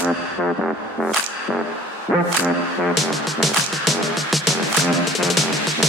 Thank you.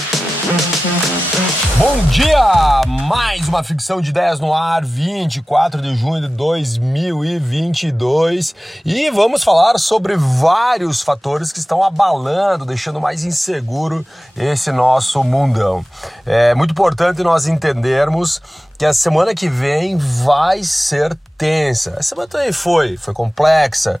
Bom dia! Mais uma ficção de 10 no ar, 24 de junho de 2022. E vamos falar sobre vários fatores que estão abalando, deixando mais inseguro esse nosso mundão. É muito importante nós entendermos que a semana que vem vai ser tensa. A semana também foi, foi complexa,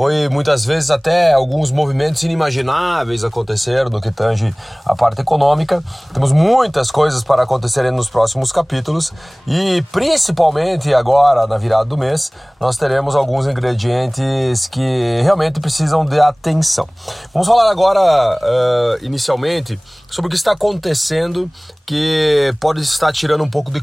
foi muitas vezes até alguns movimentos inimagináveis aconteceram no que tange a parte econômica. Temos muitas coisas para acontecerem nos próximos capítulos e principalmente agora na virada do mês nós teremos alguns ingredientes que realmente precisam de atenção. Vamos falar agora uh, inicialmente sobre o que está acontecendo que pode estar tirando um pouco de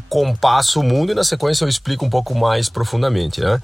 compasso o mundo e na sequência eu explico um pouco mais profundamente, né?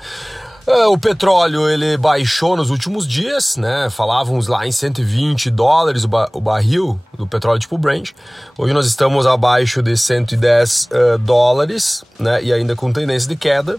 É, o petróleo ele baixou nos últimos dias, né? Falávamos lá em 120 dólares o, ba o barril do petróleo tipo Brent. Hoje nós estamos abaixo de 110 uh, dólares, né? E ainda com tendência de queda.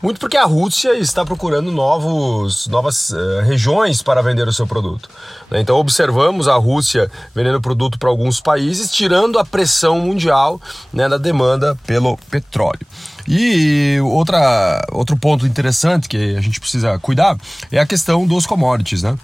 Muito porque a Rússia está procurando novos, novas uh, regiões para vender o seu produto. Né? Então observamos a Rússia vendendo produto para alguns países, tirando a pressão mundial né, da demanda pelo petróleo. E outra, outro ponto interessante que a gente precisa cuidar é a questão dos commodities, né?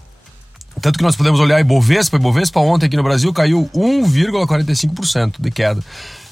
Tanto que nós podemos olhar Ibovespa, Ibovespa ontem aqui no Brasil caiu 1,45% de queda.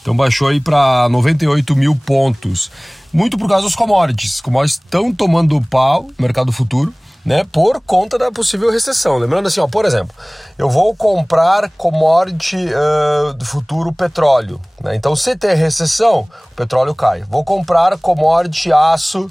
Então baixou aí para 98 mil pontos. Muito por causa dos commodities. Os commodities estão tomando pau no mercado futuro né, por conta da possível recessão. Lembrando assim, ó, por exemplo, eu vou comprar commodity uh, do futuro petróleo. Né? Então, se ter recessão, o petróleo cai. Vou comprar commodity aço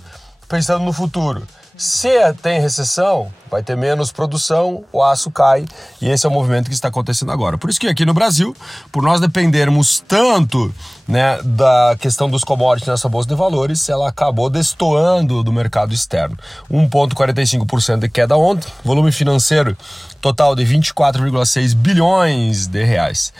pensando no futuro. Se tem recessão, vai ter menos produção, o aço cai e esse é o movimento que está acontecendo agora. Por isso que aqui no Brasil, por nós dependermos tanto né, da questão dos commodities nessa bolsa de valores, ela acabou destoando do mercado externo. 1,45% de queda ontem, volume financeiro total de 24,6 bilhões de reais.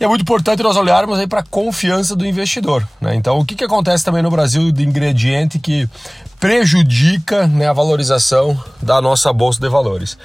E é muito importante nós olharmos aí para a confiança do investidor. Né? Então, o que, que acontece também no Brasil de ingrediente que prejudica né, a valorização da nossa bolsa de valores?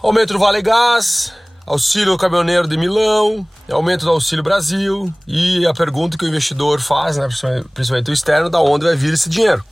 Aumento do Vale Gás, auxílio caminhoneiro de Milão, aumento do Auxílio Brasil e a pergunta que o investidor faz, né, principalmente o externo, da onde vai vir esse dinheiro.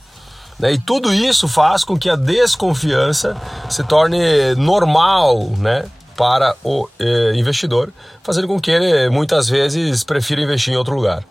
Né? E tudo isso faz com que a desconfiança se torne normal né? para o eh, investidor, fazendo com que ele muitas vezes prefira investir em outro lugar.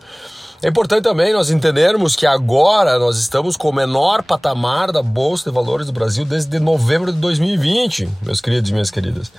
É importante também nós entendermos que agora nós estamos com o menor patamar da Bolsa de Valores do Brasil desde novembro de 2020, meus queridos e minhas queridas.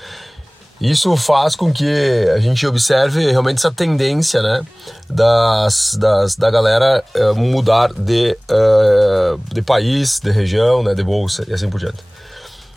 Isso faz com que a gente observe realmente essa tendência né, das, das, da galera uh, mudar de, uh, de país, de região, né, de bolsa e assim por diante.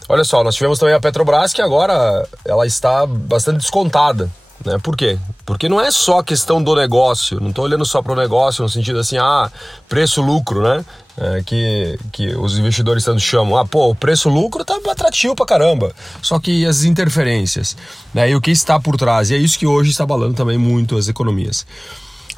Olha só, nós tivemos também a Petrobras que agora ela está bastante descontada. Né? Por quê? Porque não é só questão do negócio, não estou olhando só para o negócio no sentido assim, ah, preço-lucro, né? É, que, que os investidores tanto chamam. Ah, pô, o preço-lucro tá atrativo pra caramba. Só que as interferências, né? E o que está por trás. E é isso que hoje está abalando também muito as economias.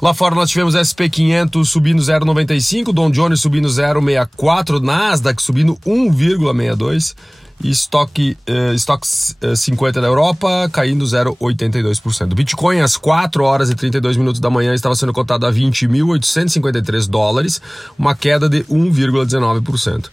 Lá fora nós tivemos SP500 subindo 0,95, Dow Jones subindo 0,64, Nasdaq subindo 1,62 e estoque, uh, estoque uh, 50 da Europa caindo 0,82%. Bitcoin às 4 horas e 32 minutos da manhã estava sendo cotado a 20.853 dólares, uma queda de 1,19%.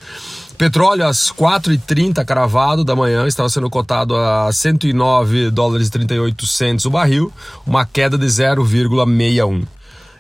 Petróleo às 4h30 cravado da manhã estava sendo cotado a 109 dólares e 38 centos o barril, uma queda de 0,61.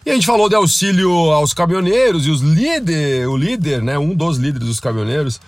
E a gente falou de auxílio aos caminhoneiros e os líder, o líder, né, um dos líderes dos caminhoneiros,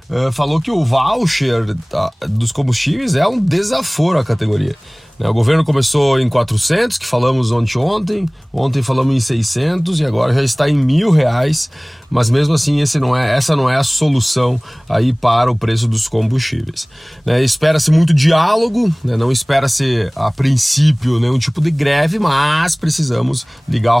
falou que o voucher tá, dos combustíveis é um desaforo à categoria. Né? O governo começou em 400, que falamos ontem, ontem, ontem falamos em 600 e agora já está em mil reais, mas mesmo assim esse não é, essa não é a solução aí para o preço dos combustíveis. Né? Espera-se muito diálogo, né? não espera-se a princípio nenhum tipo de greve, mas precisamos ligar o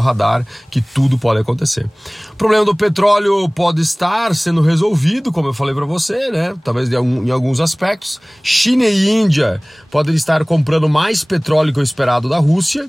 radar que tudo pode acontecer. O problema do petróleo pode estar sendo resolvido, como eu falei para você, né? talvez em alguns aspectos. China e Índia podem estar comprando mais mais petróleo que o esperado da Rússia.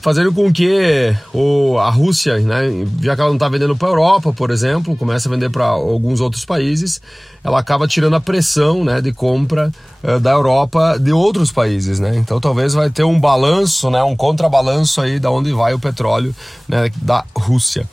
fazendo com que o, a Rússia, né, já que ela não está vendendo para a Europa, por exemplo, começa a vender para alguns outros países, ela acaba tirando a pressão né, de compra uh, da Europa de outros países. Né? Então talvez vai ter um balanço, né, um contrabalanço aí da onde vai o petróleo né, da Rússia.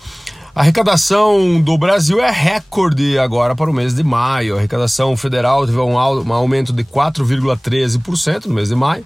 A arrecadação do Brasil é recorde agora para o mês de maio. A arrecadação federal teve um, aumento de 4,13% no mês de maio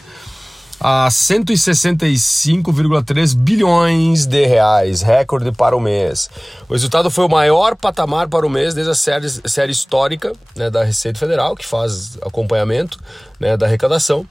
a 165,3 bilhões de reais, recorde para o mês. O resultado foi o maior patamar para o mês desde a série, série histórica né, da Receita Federal, que faz acompanhamento né, da arrecadação,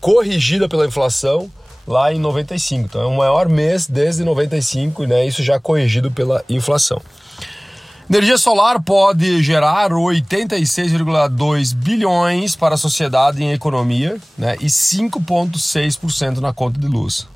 corrigida pela inflação lá em 95. Então é o maior mês desde 95, né? Isso já corrigido pela inflação. Energia solar pode gerar 86,2 bilhões para a sociedade em economia né, e 5,6% na conta de luz.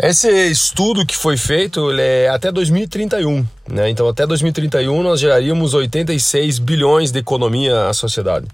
Esse estudo que foi feito é até 2031, né? Então até 2031 nós geraríamos 86 bilhões de economia à sociedade.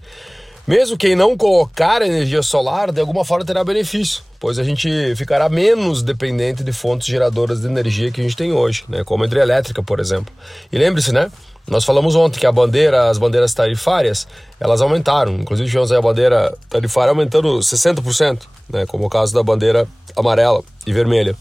Mesmo quem não colocar energia solar, de alguma forma terá benefício, pois a gente ficará menos dependente de fontes geradoras de energia que a gente tem hoje, né? como a hidrelétrica, por exemplo. E lembre-se, né? Nós falamos ontem que a bandeira, as bandeiras tarifárias, elas aumentaram. Inclusive tivemos a bandeira tarifária aumentando 60%, né? como o caso da bandeira amarela e vermelha.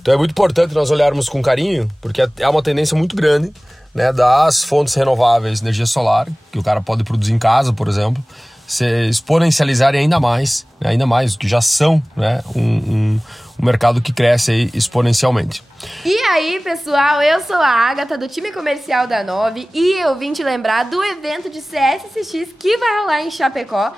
Então é muito importante nós olharmos com carinho, porque é uma tendência muito grande né, das fontes renováveis, energia solar, que o cara pode produzir em casa, por exemplo, se exponencializarem ainda mais, né, ainda mais, que já são né, um, um, um mercado que cresce exponencialmente. E aí, pessoal, eu sou a Agatha do time comercial da Nove e eu vim te lembrar do evento de CSCX que vai rolar em Chapecó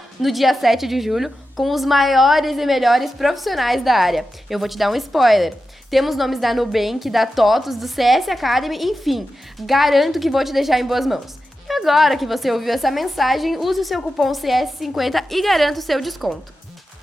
no dia 7 de julho com os maiores e melhores profissionais da área. Eu vou te dar um spoiler. Temos nomes da Nubank, da TOTUS, do CS Academy, enfim, garanto que vou te deixar em boas mãos. Agora que você ouviu essa mensagem, use o seu cupom CS50 e garanta o seu desconto.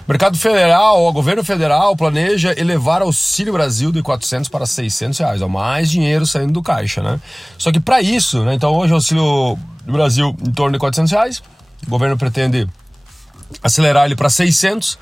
Mercado Federal, o governo federal planeja elevar Auxílio Brasil de 400 para 600 reais, ó, mais dinheiro saindo do caixa, né? Só que para isso, né, então hoje o Auxílio Brasil em torno de 400 reais, o governo pretende acelerar ele para 600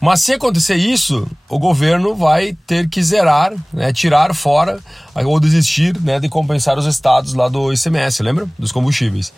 mas se acontecer isso, o governo vai ter que zerar, né, tirar fora ou desistir né, de compensar os estados lá do ICMS, lembra? Dos combustíveis.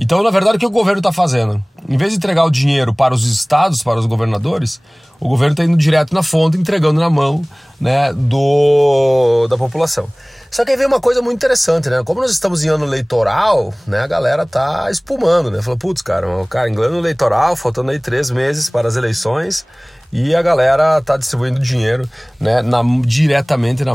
Então, na verdade, o que o governo está fazendo? Em vez de entregar o dinheiro para os estados, para os governadores, o governo está indo direto na fonte, entregando na mão né, do, da população. Só que aí vem uma coisa muito interessante, né? Como nós estamos em ano eleitoral, né? A galera tá espumando, né? Falou, putz, cara, cara, em ano eleitoral, faltando aí três meses para as eleições, e a galera tá distribuindo dinheiro né, na, diretamente na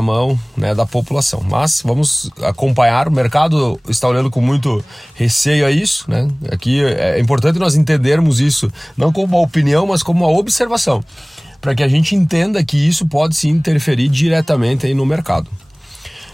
mão né, da população. Mas vamos acompanhar, o mercado está olhando com muito receio a isso. Né? Aqui é importante nós entendermos isso, não como uma opinião, mas como uma observação, para que a gente entenda que isso pode se interferir diretamente aí no mercado.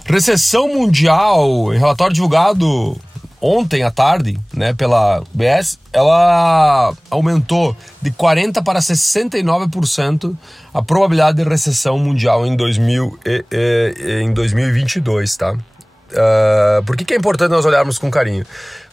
Recessão mundial, relatório divulgado ontem à tarde, né, pela BS, ela aumentou de 40 para 69% a probabilidade de recessão mundial em, 2000 e, e, em 2022, tá? Uh, por que, que é importante nós olharmos com carinho?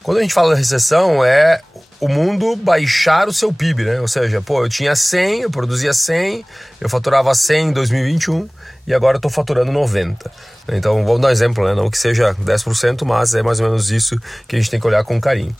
Quando a gente fala de recessão, é o mundo baixar o seu PIB, né? Ou seja, pô, eu tinha 100, eu produzia 100, eu faturava 100 em 2021 e agora eu estou faturando 90. Então, vamos dar um exemplo, né? Não que seja 10%, mas é mais ou menos isso que a gente tem que olhar com carinho.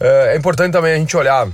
Uh, é importante também a gente olhar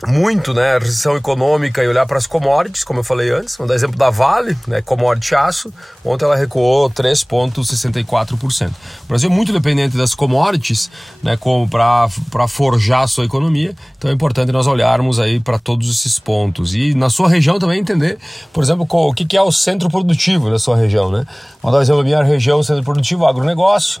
muito, né, recessão econômica e olhar para as commodities, como eu falei antes. Vamos dar exemplo da Vale, né, commodity aço. Ontem ela recuou 3,64%. O Brasil é muito dependente das commodities, né, para forjar a sua economia. Então é importante nós olharmos aí para todos esses pontos. E na sua região também entender, por exemplo, o que é o centro produtivo da sua região, né? Vamos dar um exemplo da minha região, centro produtivo, agronegócio,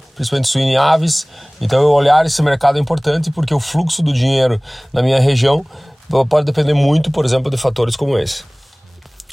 principalmente suíno e aves. Então eu olhar esse mercado é importante porque o fluxo do dinheiro na minha região pode depender muito, por exemplo, de fatores como esse.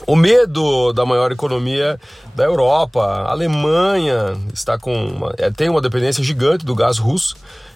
O medo da maior economia da Europa, a Alemanha está com uma, é, tem uma dependência gigante do gás russo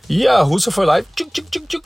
e a Rússia foi lá e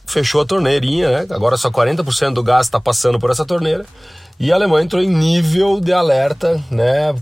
fechou a torneirinha, né? Agora só 40% do gás está passando por essa torneira e a Alemanha entrou em nível de alerta, né?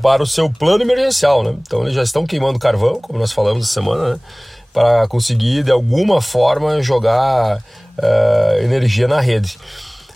Para o seu plano emergencial, né? Então eles já estão queimando carvão, como nós falamos essa semana, né? Para conseguir de alguma forma jogar uh, energia na rede.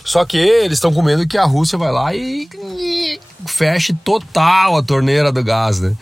Só que eles estão com medo que a Rússia vai lá e, e feche total a torneira do gás, né?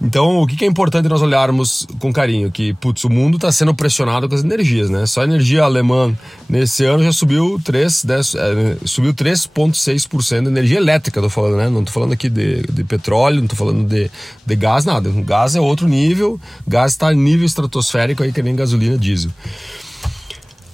Então, o que é importante nós olharmos com carinho? Que, putz, o mundo está sendo pressionado com as energias, né? Só a energia alemã nesse ano já subiu 3, 10, é, subiu 3,6% de energia elétrica, tô falando, né? Não tô falando aqui de, de petróleo, não tô falando de, de gás, nada. O gás é outro nível, gás está em nível estratosférico aí que nem gasolina diesel.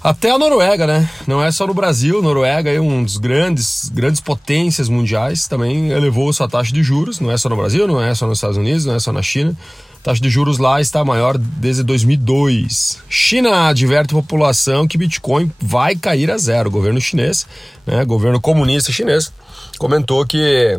Até a Noruega, né? Não é só no Brasil, Noruega é um dos grandes, grandes potências mundiais, também elevou sua taxa de juros, não é só no Brasil, não é só nos Estados Unidos, não é só na China. A taxa de juros lá está maior desde 2002. China adverte a população que Bitcoin vai cair a zero. O governo chinês, né, governo comunista chinês, comentou que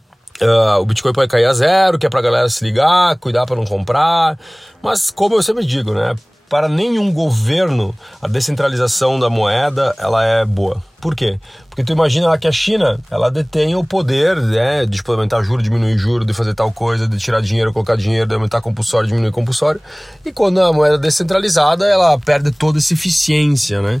Uh, o Bitcoin pode cair a zero, que é pra galera se ligar, cuidar para não comprar. Mas como eu sempre digo, né? Para nenhum governo a descentralização da moeda ela é boa. Por quê? Porque tu imagina que a China, ela detém o poder né, de aumentar juros, diminuir juros, de fazer tal coisa, de tirar dinheiro, colocar dinheiro, de aumentar compulsório, diminuir compulsório. E quando a moeda é descentralizada, ela perde toda essa eficiência, né?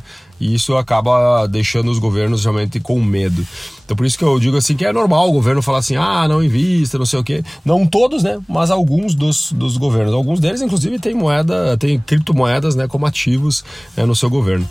E isso acaba deixando os governos realmente com medo. Então por isso que eu digo assim que é normal o governo falar assim, ah, não invista, não sei o quê. Não todos, né? Mas alguns dos, dos governos. Alguns deles, inclusive, têm moeda, tem criptomoedas né, como ativos né, no seu governo.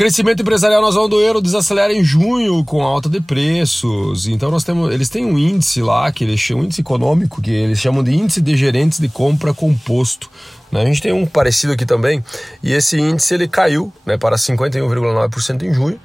Crescimento empresarial na zona do euro desacelera em junho com alta de preços. Então nós temos, eles têm um índice lá que eles chamam um índice econômico que eles chamam de índice de gerentes de compra composto. Né? A gente tem um parecido aqui também e esse índice ele caiu né, para 51,9% em junho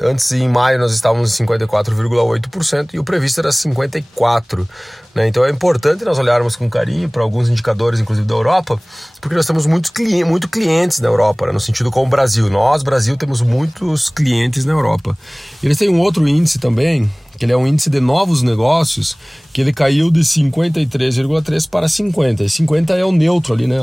Antes, em maio, nós estávamos em 54,8% e o previsto era 54%. Né? Então é importante nós olharmos com carinho para alguns indicadores, inclusive da Europa, porque nós temos muitos clientes, muito clientes na Europa, né? no sentido como o Brasil. Nós, Brasil, temos muitos clientes na Europa. E eles têm um outro índice também, que ele é um índice de novos negócios, que ele caiu de 53,3 para 50. E 50 é o neutro ali, né?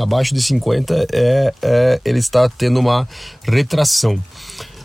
Abaixo de 50 é, é ele está tendo uma retração.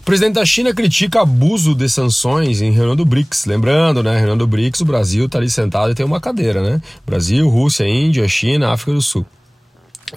O presidente da China critica abuso de sanções em reunião do BRICS. Lembrando, né? Reunião do BRICS, o Brasil está ali sentado e tem uma cadeira, né? Brasil, Rússia, Índia, China, África do Sul.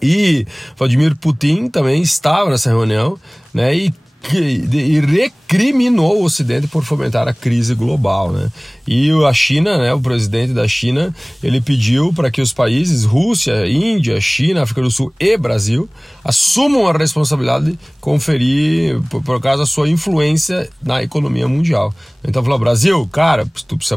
E Vladimir Putin também estava nessa reunião, né? E e recriminou o Ocidente por fomentar a crise global, né? E a China, né, o presidente da China, ele pediu para que os países Rússia, Índia, China, África do Sul e Brasil assumam a responsabilidade de conferir por, por causa da sua influência na economia mundial. Então falou, Brasil, cara, tu precisa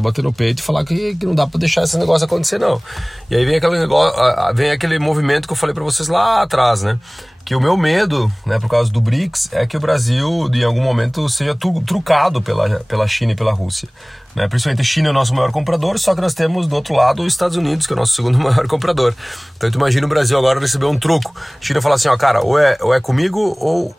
bater no peito e falar que, que não dá para deixar esse negócio acontecer não. E aí vem aquele negócio, vem aquele movimento que eu falei para vocês lá atrás, né? Que o meu medo, né, por causa do BRICS, é que o Brasil, em algum momento, seja trucado pela, pela China e pela Rússia. Né? Principalmente a China é o nosso maior comprador, só que nós temos do outro lado os Estados Unidos, que é o nosso segundo maior comprador. Então tu imagina o Brasil agora receber um truco. A China falar assim, ó, cara, ou é, ou é comigo ou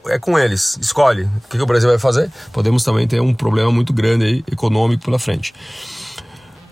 é com eles. Escolhe. O que, que o Brasil vai fazer? Podemos também ter um problema muito grande aí, econômico pela frente.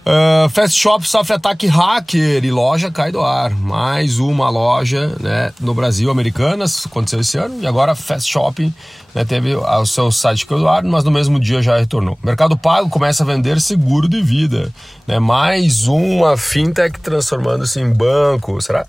Uh, Fast Shop sofre ataque hacker e loja cai do ar. Mais uma loja né, no Brasil, Americanas, aconteceu esse ano. E agora Fast Shopping né, teve o seu site caiu do ar, mas no mesmo dia já retornou. Mercado Pago começa a vender seguro de vida. Né, mais uma fintech transformando-se em banco. Será?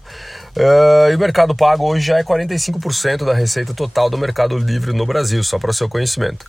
Uh, e o Mercado Pago hoje já é 45% da receita total do Mercado Livre no Brasil, só para seu conhecimento.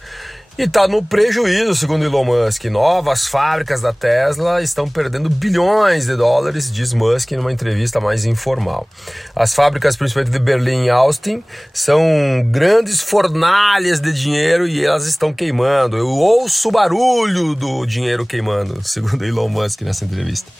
E está no prejuízo, segundo Elon Musk. Novas fábricas da Tesla estão perdendo bilhões de dólares, diz Musk numa entrevista mais informal. As fábricas, principalmente de Berlim e Austin, são grandes fornalhas de dinheiro e elas estão queimando. Eu ouço o barulho do dinheiro queimando, segundo Elon Musk nessa entrevista.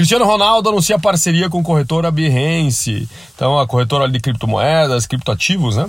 Cristiano Ronaldo anuncia parceria com corretora Behance, então a corretora de criptomoedas, criptoativos, né?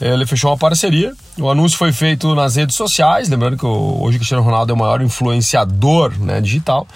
Ele fechou uma parceria. O anúncio foi feito nas redes sociais, lembrando que hoje o Cristiano Ronaldo é o maior influenciador né, digital.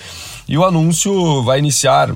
E o anúncio vai iniciar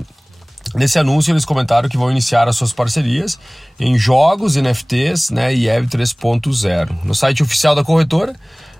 Nesse anúncio, eles comentaram que vão iniciar as suas parcerias em jogos, NFTs né, e Web 3.0. No site oficial da corretora,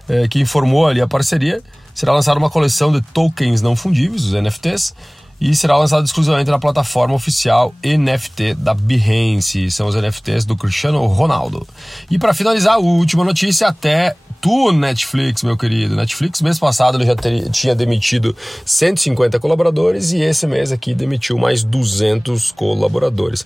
eh, que informou ali a parceria, será lançada uma coleção de tokens não fundíveis, os NFTs, e será lançado exclusivamente na plataforma oficial NFT da Behance. São os NFTs do Cristiano Ronaldo. E para finalizar, última notícia até tu, Netflix, meu querido. Netflix, mês passado, ele já tinha demitido 150 colaboradores e esse mês aqui demitiu mais 200 colaboradores.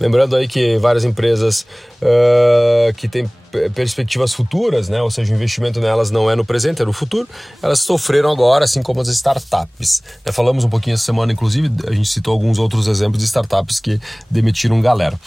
Lembrando aí que várias empresas uh, que têm perspectivas futuras, né? Ou seja, o investimento nelas não é no presente, é no futuro. Elas sofreram agora, assim como as startups. Né? Falamos um pouquinho essa semana, inclusive, a gente citou alguns outros exemplos de startups que demitiram galera.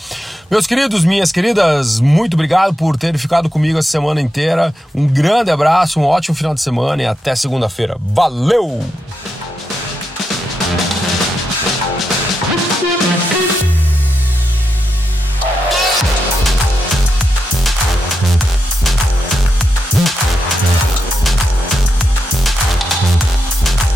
Meus queridos, minhas queridas, muito obrigado por terem ficado comigo a semana inteira. Um grande abraço, um ótimo final de semana e até segunda-feira. Valeu!